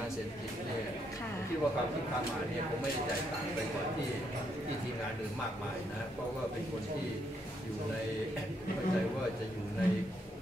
นาเศรษฐกิจเนี่ยค่ะผมคิดว่าความที่พามาเนี่ยคงไม่ได้แตกต่างไปกว่าที่ที่ทีมงานเดิมมากมายนะเพราะว่าเป็นคนที่อยู่ในเข้าใจว่าจะอยู่ใน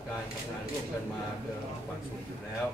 การทำงานร่วมกันมาเพื่อความสุขอยู่แล้ว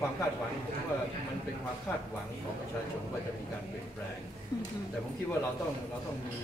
ความคาดหวังผมว่ามันเป็นความคาดหวังของประชาชนว่าจะมีการเปลี่ยนแปลง แต่ผมคิดว่าเราต้องเราต้องมี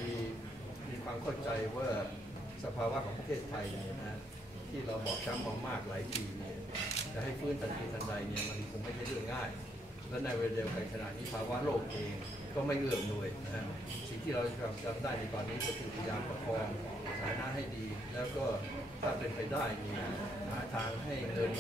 มีความเข้าใจว่าสภาวะของประเทศไทยเนี่ยนะ ที่เราบอกช้ำมามากหลายปีเนี่ยจะให้ฟื้นทันทีทันใดเนี่ยมันคงไม่ใช่เรื่องง่าย และในเวลาเดียวกันขณะนี้ภาวะโลกเองก็ไม่เอื้ออำนวยนะฮะสิ่งที่เราทำได้ในตอนนี้ก็คือพยายามประคองฐานะให้ดี แล้วก็ถ้าเป็นไปได้เนี่ยหาทางให้เงิน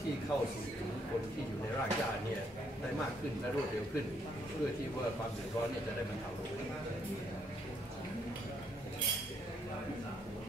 ที่เข้าสู่ถึงคนที่อยู่ในรากหญ้าเนี่ยได้มากขึ้นและรวดเร็วขึ้น เพื่อที่ว่าความเดือดร้อนเนี่ยจะได้บรรเทาลง